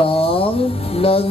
สองหนึ่ง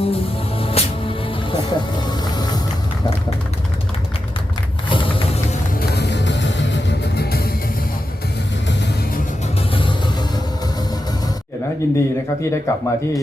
เห็นนะยินดีนะครับที่ได้กลับมาที่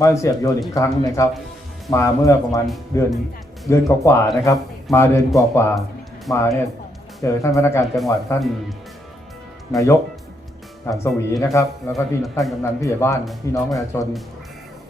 บ้านเสียบโยนอีกครั้งนะครับ มาเมื่อประมาณเดือนเดือนกว่าๆนะครับ มาเดือนกว่าๆมาเนี่ยเจอท่านพนักงานจังหวัดท่านนายกด่านสวีนะครับ แล้วก็พี่ท่านกำนันผู้ใหญ่บ้านพี่น้องประชาชน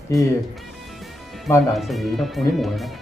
ที่บ้านด่านสวีตรงนี้หมู่เลยนะ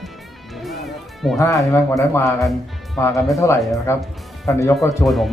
หมู่ห้าใช่ไหมวันนั้นมากันมากันไม่เท่าไหร่นะครับท่านนายกก็ชวนผม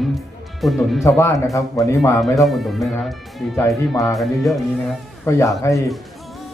อุดหนุนชาวบ้านนะครับ วันนี้มาไม่ต้องอุดหนุนเลยนะดีใจที่มากันเยอะๆอย่างนี้นะครับก็อยากให้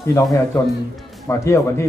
พี่น้องประชาชนมาเที่ยวกันที่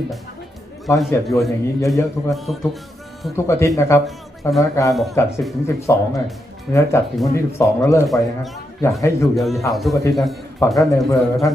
บ้านเสียบยวนอย่างนี้เยอะๆทุกทุกทุกทุกทุกอาทิตย์นะครับท่านราชการบอกจัด 10ถึง12อะไม่ใช่จัดถึงวันที่ 12 แล้วเลิกไปนะครับอยากให้อยู่ยาวๆทุกอาทิตย์นะฝากท่านในอำเภอท่าน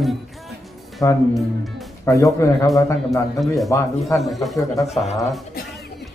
ท่านนายกด้วยนะครับ และท่านกำนันท่านผู้ใหญ่บ้านทุกท่านนะครับช่วยกันรักษา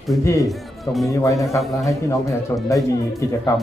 พื้นที่ตรงนี้ไว้นะครับ และให้พี่น้องประชาชนได้มีกิจกรรม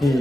ที่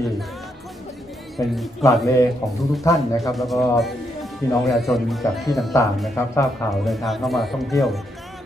เป็นปราดเลของทุกๆท่านนะครับ แล้วก็พี่น้องประชาชนจากที่ต่างๆนะครับ ทราบข่าวเดินทางเข้ามาท่องเที่ยว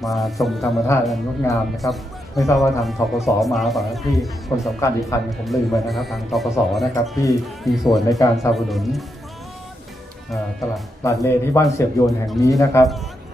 มาชมธรรมชาติอันงดงามนะครับไม่ทราบว่าทางทกสมาป่ะที่คนสำคัญอีกคันผมลืมไปนะครับ ทางทกสนะครับที่มีส่วนในการสนับสนุน ตลาดตลาดเลที่บ้านเสียบโยนแห่งนี้นะครับ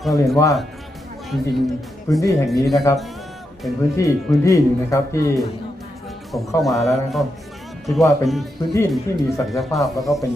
ก็เรียนว่าจริงๆพื้นที่แห่งนี้นะครับ เป็นพื้นที่พื้นที่หนึ่งนะครับที่ผมเข้ามาแล้วก็คิดว่าเป็นพื้นที่หนึ่งที่มีศักยภาพ แล้วก็เป็น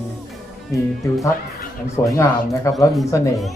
มีทิวทัศน์ันสวยงามนะครับ แล้วมีเสน่ห์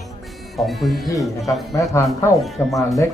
ของพื้นที่นะครับ แม้ทางเข้าจะมาเล็ก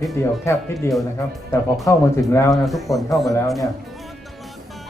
นิดเดียวแคบนิดเดียวนะครับ แต่พอเข้ามาถึงแล้วนะทุกคนเข้ามาแล้วเนี่ย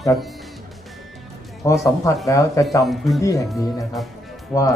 จะพอสัมผัสแล้วจะจำพื้นที่แห่งนี้นะครับ ว่า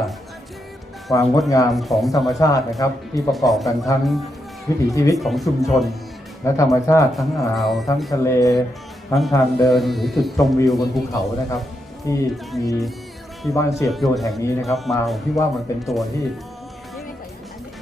ความงดงามของธรรมชาตินะครับ ที่ประกอบกันทั้งวิถีชีวิตของชุมชน และธรรมชาติทั้งอ่าว ทั้งทะเล ทั้งทางเดินหรือจุดชมวิวบนภูเขานะครับ ที่มีที่บ้านเสียบโยนแห่งนี้นะครับมาผมคิดว่ามันเป็นตัวที่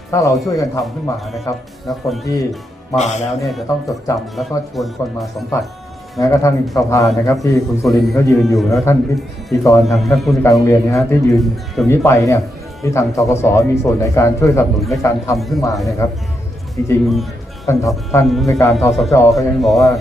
ถ้าเราช่วยกันทำขึ้นมานะครับ แล้วคนที่มาแล้วเนี่ยจะต้องจดจำแล้วก็ชวนคนมาสัมผัส แม้กระทั่งสะพานนะครับที่คุณสุรินทร์เขายืนอยู่แล้วท่านพิธีกรทางท่านผู้ในวยการโรงเรียนนะฮะที่ยืนตรงนี้ไปเนี่ยที่ทางทกสมีส่วนในการช่วยสนับสนุนในการทำขึ้นมาเนะครับ จริงๆท่านท่านผู้ในวยการทสจก็ยังบอกว่า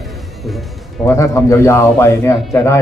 บอกว่าถ้าทำยาวๆไปเนี่ยจะได้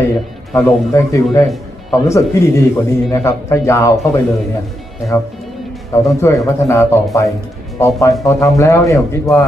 อารมณ์ได้ฟิลได้ความรู้สึกที่ดีๆกว่านี้นะครับ ถ้ายาวเข้าไปเลยเนี่ยนะครับ เราต้องช่วยกันพัฒนาต่อไปพอไปพอทำแล้วเนี่ยผมคิดว่า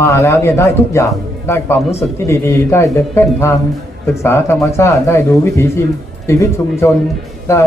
มาแล้วเนี่ยได้ทุกอย่างได้ความรู้สึกที่ดีๆ ได้เดินเส้นทางศึกษาธรรมชาติ ได้ดูวิถีชีวิตชุมชน ได้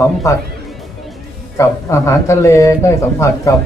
สัมผัสกับอาหารทะเลได้สัมผัสกับ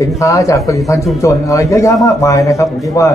สินค้าจากผลิตภัณฑ์ชุมชนอะไรเยอะแยะมากมายนะครับผมคิดว่า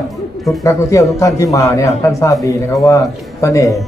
ทุกนักท่องเที่ยวทุกท่านที่มาเนี่ยท่านทราบดีนะครับว่าเสน่ห์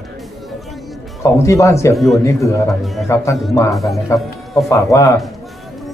ของที่บ้านเสียบยวนนี่คืออะไรนะครับ ท่านถึงมากันนะครับ ก็ฝากว่า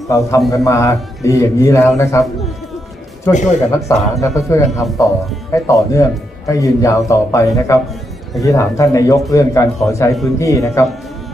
เราทำกันมาดีอย่างนี้แล้วนะครับ ช่วยช่วยกันรักษาแล้วก็ช่วยกันทำต่อให้ต่อเนื่องให้ยืนยาวต่อไปนะครับเมื่อกี้ถามท่านนายกเรื่องการขอใช้พื้นที่นะครับ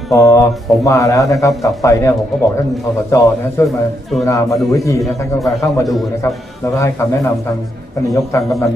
พอผมมาแล้วนะครับ กลับไปเนี่ยผมก็บอกท่านทสจนะช่วยมาดูนามาดูวิธีนะท่านก็มาเข้ามาดูนะครับ แล้วก็ให้คำแนะนำทางท่านนายกทางกำนัน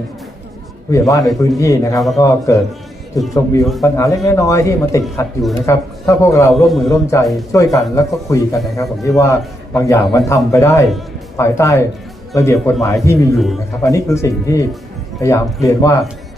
ผู้ใหญ่บ้านในพื้นที่นะครับ แล้วก็เกิดจุดชมวิวปัญหาเล็กน้อยที่มาติดขัดอยู่นะครับ ถ้าพวกเราร่วมมือร่วมใจช่วยกันแล้วก็คุยกันนะครับ ผมคิดว่าบางอย่างมันทำไปได้ภายใต้ ระเบียบกฎหมายที่มีอยู่นะครับ อันนี้คือสิ่งที่พยายามเรียนว่า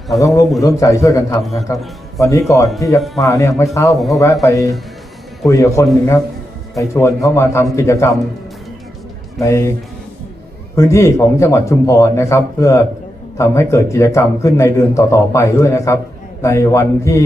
เราต้องร่วมมือร่วมใจช่วยกันทำนะครับ วันนี้ก่อนที่จะมาเนี่ยเมื่อเช้าผมก็แวะไปคุยกับคนหนึ่งครับ ไปชวนเขามาทำกิจกรรมในพื้นที่ของจังหวัดชุมพรนะครับ เพื่อทำให้เกิดกิจกรรมขึ้นในเดือนต่อๆไปด้วยนะครับ ในวันที่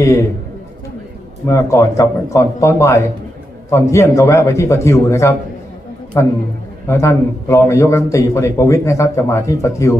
เมื่อก่อนกับก่อนตอนบ่าย ตอนเที่ยงก็แวะไปที่ประทิวนะครับท่าน และท่านรองนายกรัฐมนตรีพลเอกประวิตยนะครับ จะมาที่ประทิว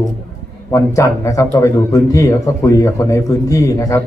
วันจันทร์นะครับ ก็ไปดูพื้นที่แล้วก็คุยกับคนในพื้นที่นะครับ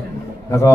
แล้วก็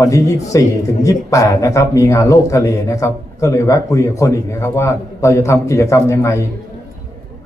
วันที่ 24 ถึง 28 นะครับ มีงานโลกทะเลนะครับ ก็เลยแวะคุยกับคนอีกนะครับ ว่าเราจะทำกิจกรรมยังไง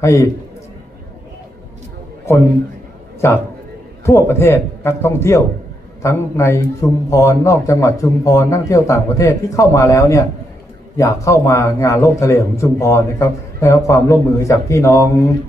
ให้คนจากทั่วประเทศนักท่องเที่ยว ทั้งในชุมพรนอกจังหวัดชุมพรนักเที่ยวต่างประเทศที่เข้ามาแล้วเนี่ย อยากเข้ามางานโลกทะเลของชุมพรนะครับได้รับความร่วมมือจากพี่น้อง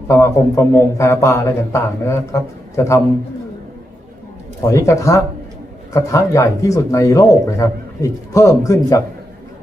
สมาคมประมงแพปลาอะไรต่างๆนะครับ จะทำหอยกระทะกระทะใหญ่ที่สุดในโลกนะครับ อีกเพิ่มขึ้นจาก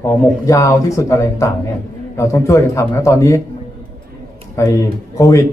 หอหมกยาวที่สุดอะไรต่างๆเนี่ยเราต้องช่วยกันทำนะตอนนี้ไอ้โควิด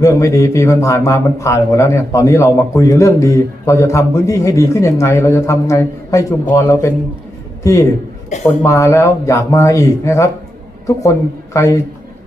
เรื่องไม่ดีปีมันผ่านมามันผ่านหมดแล้วเนี่ย ตอนนี้เรามาคุยกันเรื่องดี เราจะทำพื้นที่ให้ดีขึ้นยังไง เราจะทำไงให้ชุมพรเราเป็นที่ คนมาแล้วอยากมาอีกนะครับ ทุกคนใคร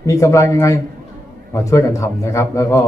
มีกำลังยังไง มาช่วยกันทำนะครับ แล้วก็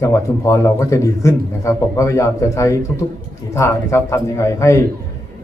จังหวัดชุมพรเราก็จะดีขึ้นนะครับ ผมก็พยายามจะใช้ทุกๆทิศทางนะครับทำยังไงให้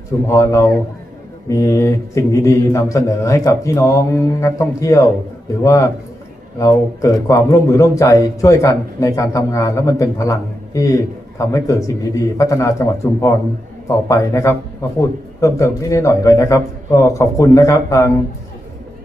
ชุมพรเรามีสิ่งดีๆนำเสนอให้กับพี่น้องนักท่องเที่ยว หรือว่าเราเกิดความร่วมมือร่วมใจช่วยกันในการทำงาน แล้วมันเป็นพลังที่ทำให้เกิดสิ่งดีๆ พัฒนาจังหวัดชุมพร ต่อไปนะครับมาพูดเพิ่มเติมนิดหน่อยเลยนะครับ ก็ขอบคุณนะครับทาง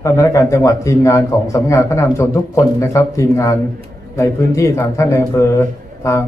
ท่านพนักงานจังหวัดทีมงานของสำนักงานพัฒนามชนทุกคนนะครับ ทีมงานในพื้นที่ทางท่านในอำเภอทาง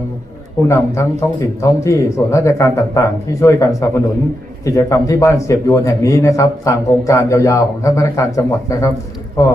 ผู้นำทั้งท้องถิ่นท้องที่ส่วนราชการต่างๆ ที่ช่วยกันสนับสนุนกิจกรรมที่บ้านเสียบโยนแห่งนี้นะครับตามโครงการยาวๆของท่านพนักงานจังหวัดนะครับ ก็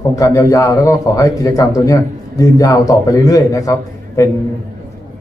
โครงการยาวๆ แล้วก็ขอให้กิจกรรมตัวเนี้ยยืนยาวต่อไปเรื่อยๆนะครับ เป็น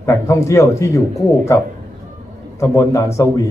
แหล่งท่องเที่ยวที่อยู่คู่กับ ตำบลด่านสวี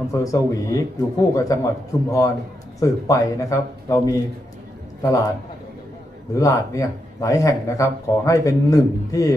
อำเภอสวี อยู่คู่กับจังหวัดชุมพรสืบไปนะครับ เรามีตลาดหรือหลาดเนี่ยหลายแห่งนะครับ ขอให้เป็นหนึ่งที่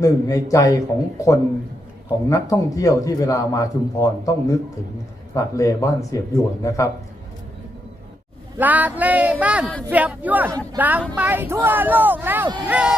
หนึ่งในใจของคนของนักท่องเที่ยวที่เวลามาชุมพรต้องนึกถึงตลาดเลบ้านเสียบหยวนนะครับลาดเลบ้านเสียบยวนดังไปทั่วโลกแล้วเย้